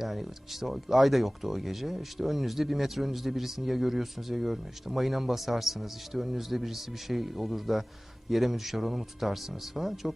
Yani işte ay da yoktu o gece. İşte önünüzde bir metre önünüzde birisini ya görüyorsunuz ya görmüyor. İşte mayına mı basarsınız? İşte önünüzde birisi bir şey olur da yere mi düşer onu mu tutarsınız falan. Çok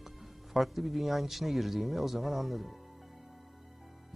farklı bir dünyanın içine girdiğimi o zaman anladım.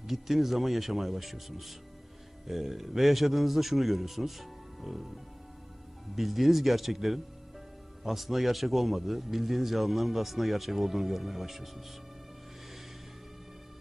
Gittiğiniz zaman yaşamaya başlıyorsunuz. Ee, ve yaşadığınızda şunu görüyorsunuz. Ee, bildiğiniz gerçeklerin aslında gerçek olmadığı, bildiğiniz yalanların da aslında gerçek olduğunu görmeye başlıyorsunuz.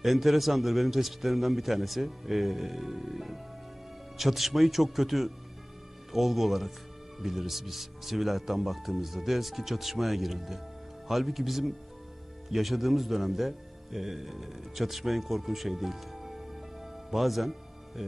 Enteresandır benim tespitlerimden bir tanesi. Ee, çatışmayı çok kötü olgu olarak biliriz biz sivil hayattan baktığımızda. Deriz ki çatışmaya girildi. Halbuki bizim yaşadığımız dönemde e, çatışma korkunç şey değildi. Bazen e,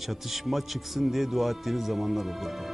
çatışma çıksın diye dua ettiğiniz zamanlar olurdu.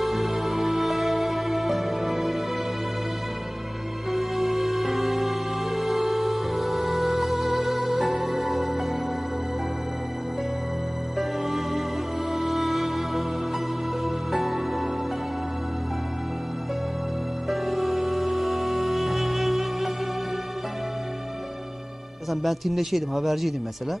Mesela ben timde şeydim, haberciydim mesela.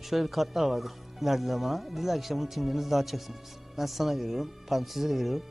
Şöyle bir kartlar vardır. Verdiler bana. Dediler ki işte bunu timlerinizi dağıtacaksınız. Ben sana veriyorum. Pardon size de veriyorum.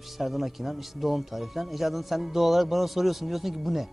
İşte Serdan Akinan, işte doğum tarihi falan. İşte adam sen doğal olarak bana soruyorsun. Diyorsun ki bu ne?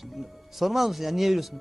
Şimdi, sormaz mısın ya niye veriyorsun?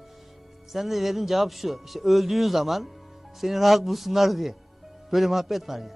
Sen de verin cevap şu. İşte öldüğün zaman seni rahat bulsunlar diye. Böyle muhabbet var yani.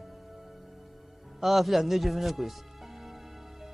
Aa filan diye cebine koyuyorsun.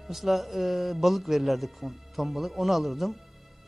Mesela e, balık verirlerdi ton balık. Onu alırdım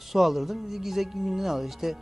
su alırdım. Gizek günlüğüne alır işte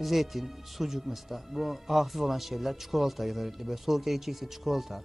zeytin, sucuk mesela. Bu hafif olan şeyler. Çikolata genellikle böyle soğuk yere gidecekse çikolata.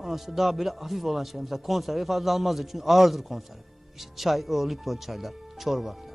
Ondan sonra daha böyle hafif olan şeyler. Mesela konserve fazla almazdı çünkü ağırdır konserve. İşte çay, o Lipton çaylar, çorba falan.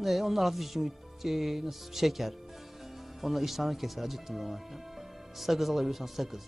Ne, onlar hafif çünkü e, nasıl şeker. Onlar iştahını keser acıttığın zaman falan. Sakız alabiliyorsan sakız.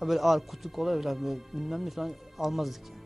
Böyle ağır kutu kola böyle bilmem ne falan almazdık yani.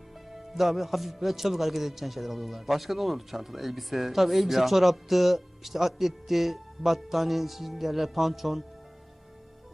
Daha böyle hafif böyle çabuk hareket edeceğin şeyler alıyorlar. Başka ne olurdu çantada? Elbise, Tabii elbise, silah. çoraptı, işte atletti, battaniye, derler, pantolon.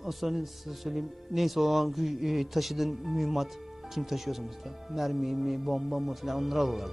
O sonra nasıl söyleyeyim, neyse o an e, taşıdığın mühimmat, kim taşıyorsa mesela, mermi mi, bomba mı falan onları alıyorlar.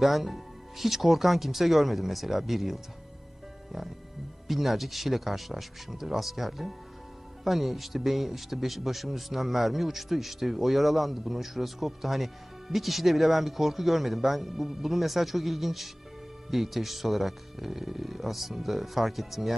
Ben hiç korkan kimse görmedim mesela bir yılda. Yani binlerce kişiyle karşılaşmışımdır askerde. Hani işte beyin işte başımın üstünden mermi uçtu işte o yaralandı bunun şurası koptu. Hani bir kişide bile ben bir korku görmedim. Ben bu, bunu mesela çok ilginç bir teşhis olarak e, aslında fark ettim. Yani